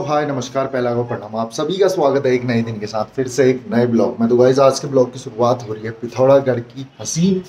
हाय नमस्कार, पहला को प्रणाम। आप सभी का स्वागत है एक नए दिन के साथ, फिर से एक नए ब्लॉग में। तो गाइज़ आज के ब्लॉग की शुरुआत हो रही है पिथौरागढ़ की हसीन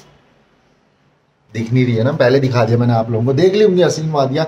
दिख नहीं रही है ना? पहले दिखा दिया मैंने आप लोगों को। देख ली होंगी हसीन वादियाँ।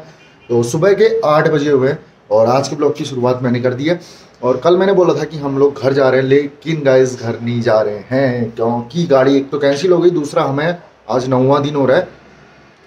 तो सुबह के आठ बजे हुए और आज के ब्लॉग की शुरुआत मैंने कर दी है। और कल मैंने बोला था कि हम लोग घर जा रहे हैं, लेकिन गाइज़ घर नहीं जा रहे हैं, क्योंकि गाड़ी एक तो कैंसिल हो गई, दूसरा हमें आज नौवा दिन हो रहा है।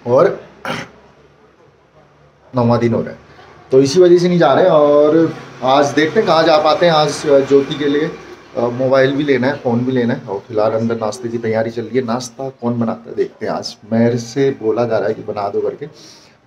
और नौवा दिन हो रहा है। तो इसी वजह से नहीं जा रहे और आज देखते हैं कहाँ जा पाते हैं। आज ज्योति के लिए मोबाइल भी लेना है फ़ोन भी लेना है। और फ़िलहाल अंदर नाश्ते की तैयारी चल रही है। नाश्ता कौन बनाता है? देखते हैं आज। मेरे से बोला जा रहा है कि बना दो करके।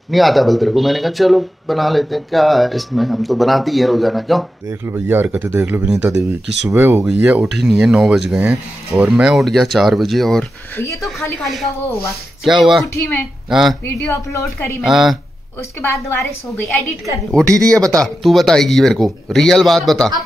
नहीं आता बल तेरे को। मैंने कहा चलो बना लेते हैं। क्या है इसमें? हम तो बनाती ही है रोज़ाना। क्यों? देख लो भैया हरकतें देख लो विनीता देवी की। सुबह हो गई है उठी नहीं है नौ बज गए हैं। और मैं उठ गया चार बजे और ये तो खाली खाली का वो हुआ। क्या हुआ? उठी मैं हाँ। वीडियो अपलोड करी मैं हाँ उसके बाद दोबारा सो गई एडिट कर रही उठी थी है बता? तू बताएगी मेरे को। रियल बात बता।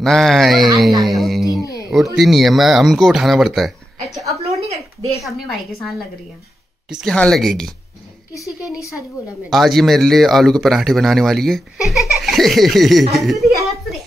नहीं उठती नहीं है। मैं हमको उठाना पड़ता है। अच्छा अपलोड नहीं करी। देख अपने भाई के साथ लग रही है। किसके हाथ लगेगी? किसी के नहीं सच बोला मैंने। आज ये मेरे लिए आलू के पराठे बनाने वाली है।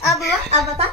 अब अब बता।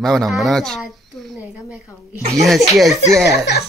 मैं बनाऊँगा ना आज। आज तू नहीं मैं खाऊँगी। यस यस यस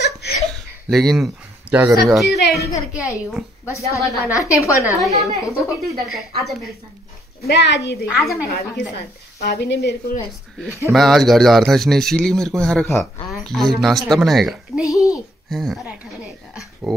लेकिन क्या करूँ यार? चीज़ रेडी करके आई हूँ। बस खाली बनाने बना रही हूँ तो इधर कर। आजा मेरे साथ। मैं आज ये देख आजा मेरे भाभी के साथ। भाभी ने मेरे को रेस्ट दी मैं आज घर जा रहा था इसने इसीलिए मेरे को यहाँ रखा कि ये नाश्ता बनाएगा। नहीं हैं। पराठा बनाएगा ओ।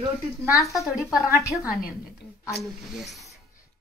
रोटी नाश्ता थोड़ी पराठे खाने हमने तो आलू की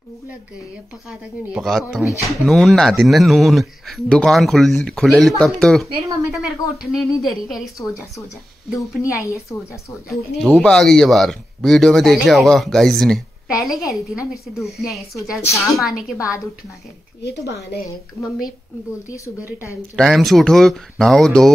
भूख लग गई है पकाता क्यों नहीं पकाता हूँ नून ना आती ना नून। दुकान खुल खुले तब तो मेरी मम्मी तो मेरे को उठने नहीं दे रही कह रही सो जा सो जा। धूप नहीं आई है सो जा सो जा। धूप आ गई है बाहर। वीडियो में देख लिया होगा गाइज़ ने। पहले कह रही थी ना मेरे से धूप नहीं आई है सो जा काम आने के बाद उठना कह रही थी। ये तो बहाने है। मम्मी बोलती है सुबह टाइम से टाइम से उठो नहाओ दो।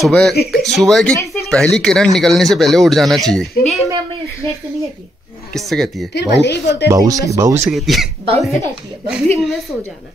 सुबह सुबह की पहली किरण निकलने से पहले उठ जाना चाहिए। मेरी मम्मी मेरे से नहीं कहती। किससे कहती है? बहू ही हैं से बहू से कहती है। बहू से कहती है दिन में सो जाना।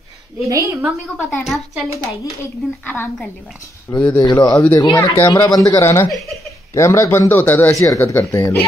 नहीं मम्मी को पता है ना चले जाएगी एक दिन आराम कर ले बस। लो ये देख लो अभी देखो मैंने कैमरा बंद करा ना। कैमरा बंद होता है तो ऐसी हरकत करते हैं लोग।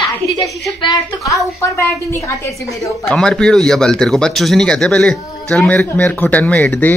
बैठ तो खा ऊपर बैठ भी नहीं खाते ऐसे मेरे ऊपर? कमर पीड़ हुई है बल तेरे को बच्चों से नहीं कहते पहले। चल मेरे मेरे खोटन में हिट दे।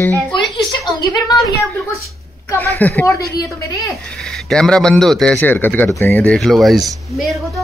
इससे कहूँगी फिर मैं ये बिल्कुल कमर फोड़ देगी ये तो मेरे। कैमरा बंद होते हैं ऐसे हरकत करते हैं ये देख लो गाइस मेरे को तो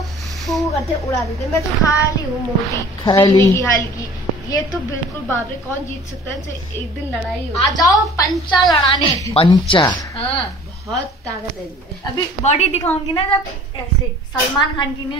करते उड़ा देते। मैं तो खाली हूँ मोटी। खाली। हल्की। ये तो बिल्कुल बाप रे कौन जीत सकता है? एक दिन लड़ाई हो आ जाओ पंचा लड़ाने। पंचा। हाँ। बहुत ताकत है अभी बॉडी दिखाऊँगी ना जब ऐसे सलमान खान की ने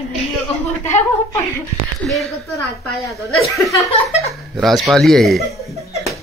होता है वो मेरे को तो राजपाल यादव ने राजपाल ही है ये।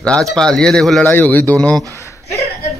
राजपाल ये देखो लड़ाई हो गई दोनों।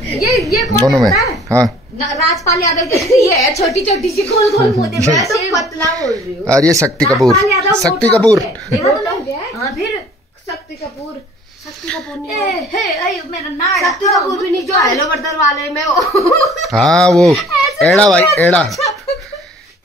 ये ये कौन दोनों में। है? राजपाल यादव जैसी ये है छोटी छोटी सी गोल गोल मोदी मैं तो पतला बोल रही हूँ। और ये शक्ति कपूर शक्ति कपूर। है। तो हो गया। फिर शक्ति कपूर शक्ति कपूर नहीं है। मेरा नाड़ शक्ति कपूर भी नहीं जो हेलो बर्दर वाले में हाँ। वो एड़ा भाई एड़ा।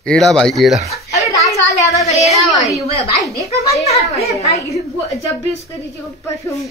एड़ा भाई एड़ा। यादव तो भाई। जब भी उसके नीचे परफ्यूम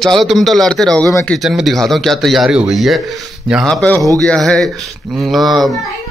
चलो तुम तो लड़ते रहोगे मैं किचन में दिखाता हूँ क्या तैयारी हो गई है। यहाँ पे हो गया है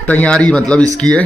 तैयारी मतलब इसकी है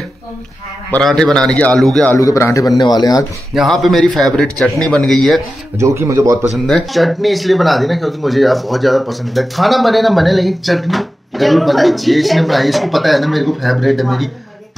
पराठे बनाने की आलू के आलू के पराठे बनने वाले हैं आज। यहाँ पे मेरी फेवरेट चटनी बन गई है जो कि मुझे बहुत पसंद है। चटनी इसलिए बना दी ना क्योंकि मुझे यार बहुत ज़्यादा पसंद है। खाना बने ना बने लेकिन चटनी ज़रूर चाहिए इसने बनाई इसको पता है ना मेरे को फेवरेट है मेरी।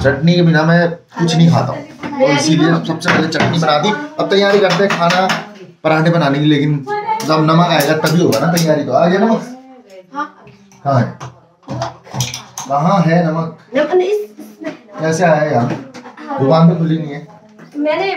चटनी के बिना मैं कुछ नहीं खाता हूँ। और इसीलिए सबसे पहले चटनी बना दी। अब तैयारी करते हैं खाना पराठे बनाने की लेकिन जब नमक आएगा तभी होगा ना तैयारी तो। आ गया नमक? कहाँ है? कहाँ है नमक। कैसे आया यार? दुकान तो खुली नहीं है। मैंने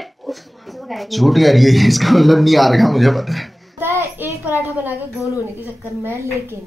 झूठ कह रही है इसका मतलब नहीं आ रहा मुझे पता है। पता है एक पराठा बना के गोल होने के चक्कर में लेकिन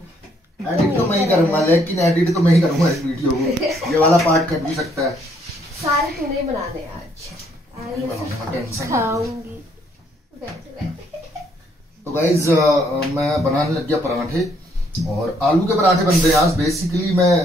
एडिट तो मैं ही करूँगा लेकिन एडिट तो मैं ही करूँगा इस वीडियो को। ये वाला पार्ट कट भी सकता है। सारे तूने ही बनाने आज। खाऊँगी। तो गाइज़ मैं बनाने लग गया पराठे और आलू के पराठे बनते हैं आज। बेसिकली मैं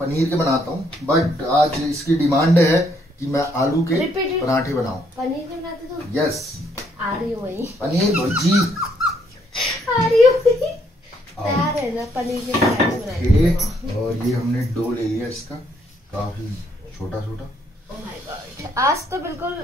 पनीर के बनाता हूँ बट आज इसकी डिमांड है कि मैं आलू के पराठे बनाऊँ। पनीर के बनाते तो यस आ रही हूँ वही। पनीर भुर्जी। आ रही हूँ वही। तैयार है ना पनीर के पराठे और ये हमने डो ले लिया इसका काफ़ी छोटा छोटा। Oh आज तो बिल्कुल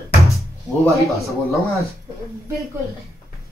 वो वाली भाषा बोल रहा हूँ आज। बिल्कुल।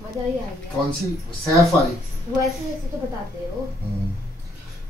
मज़ा ही आ गया। कौन सी? सैफ वाली। वो ऐसे ऐसे तो बताते हो। हम्म।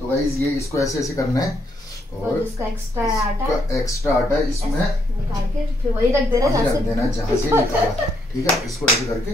तो गाइस ये इसको ऐसे ऐसे करना है और और जिसका एक्स्ट्रा आटा एक्स्ट्रा आटा इसमें निकाल के फिर वही रख देना जहाँ रख से देना जहाँ से निकाला ठीक है? इसको ऐसे करके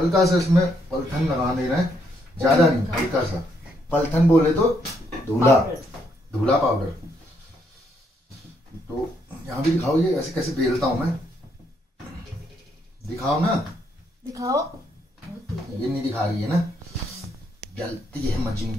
हल्का सा इसमें पलथन लगा देना है। ज़्यादा नहीं हल्का सा। पलथन बोले तो धूला। धूला पाउडर तो यहाँ भी दिखाओ ये ऐसे कैसे बेलता हूँ मैं? दिखाओ ना। दिखाओ। ये नहीं दिखा रही है ना। जलती है मजनू।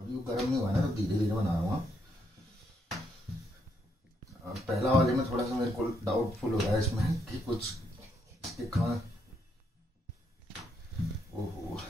अभी वो गर्म नहीं हुआ ना तो धीरे धीरे बना रहा हूँ हाँ। पहला वाले में थोड़ा सा मेरे को डाउटफुल हो रहा है इसमें कि कुछ इसके कहाँ ओहो।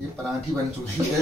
ये पराठी बन चुकी है।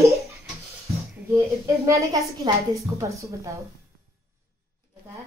ये ये- मैंने कैसे खिलाए थे इसको? परसों बताओ बताया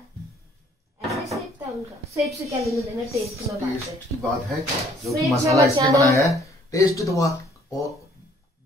ऐसे सेप था उनका सेप से क्या लेना देना टेस्ट में बात है की बात है जो कि मसाला इसने बनाया है। टेस्ट तो और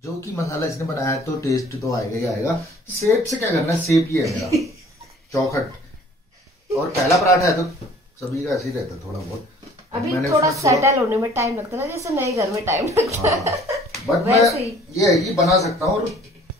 जो कि मसाला इसने बनाया है तो टेस्ट तो आएगा ही आएगा। सेब से क्या करना है? सेब ही है मेरा। चौखट और पहला पराठा है तो सभी का ऐसे ही रहता है थोड़ा बहुत। अभी थोड़ा सेटल होने में टाइम लगता है जैसे नए घर में टाइम लगता हाँ। है बट मैं ही। ये बना सकता हूँ और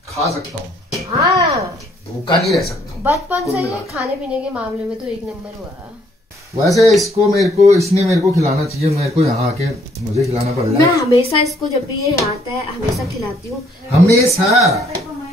खा सकता हूँ। हाँ। भूखा नहीं रह सकता बचपन से ये खाने पीने के मामले में तो एक नंबर हुआ। वैसे इसको मेरे को इसने मेरे को खिलाना चाहिए मेरे को यहाँ आके मुझे खिलाना पड़ रहा है मैं हमेशा इसको जब भी ये आता है हमेशा खिलाती हूँ। हमेशा?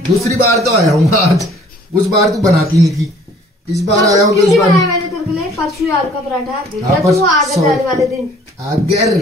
दूसरी बार तो आया हूँ आज। उस बार तू बनाती नहीं थी। इस बार आया हूँ तो इस बार मैंने तेरे के लिए? परसों आलू का पराठा। हाँ, गया आगे वाले दिन। अगर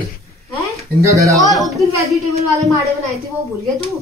है? इनका घर और उस दिन वेजिटेबल वाले माड़े बनाए थे वो भूल गया तू?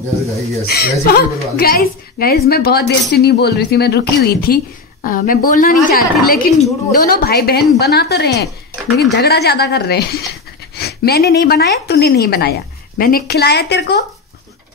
गाइस गाइस मैं बहुत देर से नहीं बोल रही थी मैं रुकी हुई थी। आ, मैं बोलना नहीं चाहती लेकिन बोल दोनों भाई बहन बना तो रहे हैं लेकिन झगड़ा ज़्यादा कर रहे हैं। मैंने नहीं बनाया तूने नहीं बनाया। मैंने खिलाया तेरे को।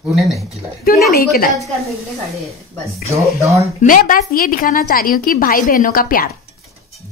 उन्हें नहीं खिलाया। तूने नहीं खिलाया। जज करने के लिए खड़े हैं बस। डोंट मैं बस ये दिखाना चाह रही हूँ कि भाई बहनों का प्यार।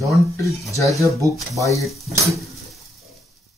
डोंट जज a book by its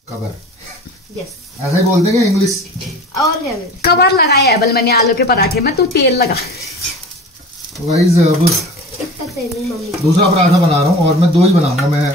cover yes ऐसा ही बोलते हैं इंग्लिश और क्या कवर लगाया है बल मैंने आलू के पराठे में तू तेल लगा। गाइस अब दूसरा पराठा बना रहा हूँ और मैं दो ही बनाऊँगा मैं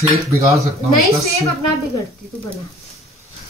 सेक बिगाड़ सकता हूँ नहीं सेब अपना बिगड़ती तू बना।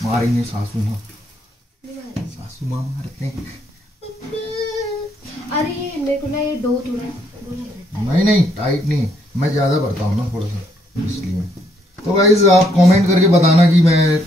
मारेंगे सासू माँ। सासू माँ मारते हैं। अरे ये मेरे को ना ये डो थोड़ा है नहीं नहीं टाइट नहीं मैं ज़्यादा भरता हूँ ना थोड़ा सा इसलिए। तो गाइज़ आप कमेंट करके बताना कि मैं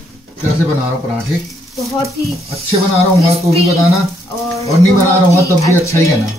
कैसे बना रहा हूँ पराठे। बहुत ही अच्छे बना रहा हूँ तो भी बताना। और और नहीं बना रहा हूँ तब भी अच्छा ही। कहना ही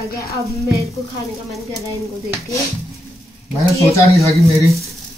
आ गया। अब मेरे को खाने का मन कर रहा है इनको देख के। मैंने सोचा नहीं था कि मेरी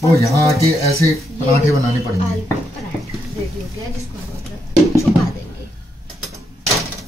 वो यहाँ आके ऐसे पराठे बनाने पड़ेंगे। आलू पराठा रेडी गया जिसको छुपा देंगे।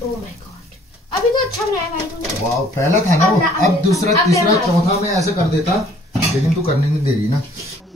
ओह माय गॉड अभी तो अच्छा बनाया भाई तूने। वाह पहला था ना वो। अब- दूसरा तीसरा चौथा में ऐसे कर देता लेकिन तू करने नहीं दे रही ना।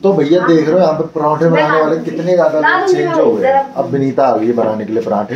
तो भैया देख रहे हो यहाँ पे पराठे बनाने वाले कितने ज़्यादा चेंज हो गए। अब विनीता आ गई है बनाने के लिए पराठे।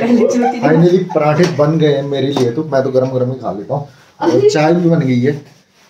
फाइनली पराठे बन गए हैं मेरे लिए तो मैं तो गरम गरम ही खा लेता हूँ। और चाय भी बन गई है।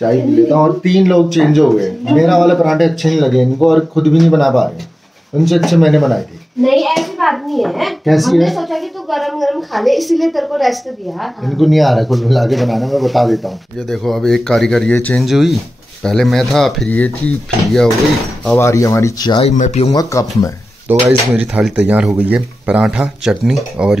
चाय पी लेता हूँ और तीन लोग चेंज हो गए। मेरा वाले पराठे अच्छे नहीं लगे इनको और खुद भी नहीं बना पा रहे। उनसे अच्छे मैंने बनाए थे। नहीं ऐसी बात नहीं है। कैसी हमने है? सोचा कि तू गरम गरम खा ले इसीलिए तेरे को रेस्ट दिया। इनको नहीं आ रहा कुल मिला के बनाना मैं बता देता हूँ। ये देखो अब एक कारीगर ये चेंज हुई। पहले मैं था फिर ये थी फिर ये हो गई। अब आ रही है हमारी चाय मैं पीऊँगा कप में। तो गाइस मेरी थाली तैयार हो गई है। पराठा चटनी और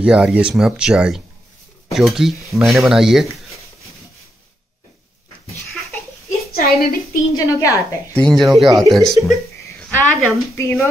ये आ रही है इसमें अब चाय। जो कि मैंने बनाई है इस चाय में भी तीन जनों के आते हैं। तीन जनों के आते हैं इसमें। आज हम तीनों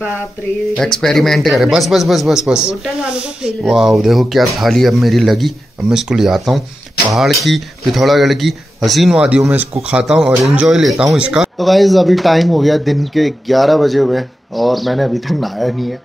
बाप रे एक्सपेरिमेंट करें। बस बस बस बस बस। होटल वालों को वाह देखो क्या थाली अब मेरी लगी। अब मैं इसको ले आता हूँ। पहाड़ की पिथौरागढ़ की हसीन वादियों में इसको खाता हूँ और एंजॉय लेता हूँ इसका। तो गाइज़ अभी टाइम हो गया दिन के 11 बजे हुए और मैंने अभी तक नहाया नहीं है।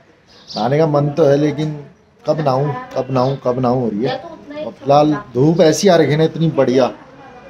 नहाने का मन तो है लेकिन कब नहाऊं कब नहाऊं कब नहाऊं हो रही है। और फ़िलहाल धूप ऐसी आ रही है ना इतनी बढ़िया।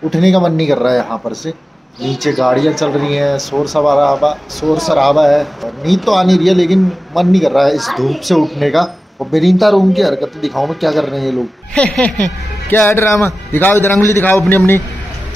उठने का मन नहीं कर रहा है यहाँ पर से। नीचे गाड़ियाँ चल रही हैं, शोर सवाराबा शोर शराबा है। नींद तो आ नहीं रही है, लेकिन मन नहीं कर रहा है इस धूप से उठने का। और बेरीनता रूम की हरकतें दिखाओ मैं क्या कर रहे हैं ये लोग? क्या है ड्रामा दिखाओ इधर, अंगली दिखाओ अपनी अपनी।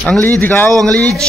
अंगली दिखाओ उंगलीच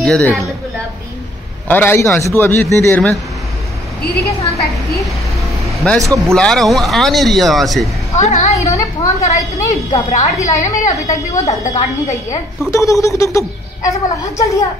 ये देख और आई कहाँ से तू अभी इतनी देर में? दीदी के साथ बैठी थी। मैं इसको बुला रहा हूँ आ नहीं रही है वहाँ से। और हाँ इन्होंने फ़ोन करा इतनी घबराहट दिलाई ना मेरे अभी तक भी वो धक धकाट नहीं गई है। तुक तुक तुक तुक तुक तुक ऐसे बोला हाँ जल्दी आ।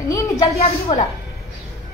नहीं नहीं जल्दी आ भी नहीं बोला।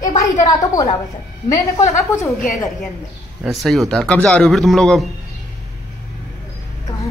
एक बार इधर आ तो बोला बस। मैंने को लगा कुछ हो गया है घर के अंदर। ऐसा ही होता है। कब जा रहे हो फिर तुम लोग अब? कहाँ?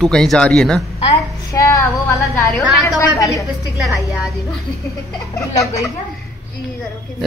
तू कहीं जा रही है ना? अच्छा वो वाला जा रहे हो। ना तो मैं लिपस्टिक लगाई है आज इन्होंने। लग गई क्या?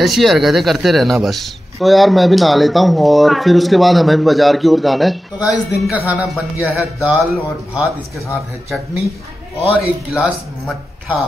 ऐसी हरकतें करते रहना बस। तो यार मैं भी नहा लेता हूँ और फिर उसके बाद हमें भी बाज़ार की ओर जाना है। तो गाइस दिन का खाना बन गया है दाल और भात इसके साथ है चटनी और एक गिलास मट्ठा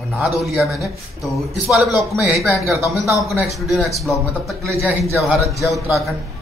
और नहा धो लिया मैंने। तो इस वाले ब्लॉग को मैं यहीं पे एंड करता हूँ। मिलता हूँ आपको नेक्स्ट वीडियो नेक्स्ट ब्लॉग में। तब तक के लिए जय हिंद जय भारत जय उत्तराखंड।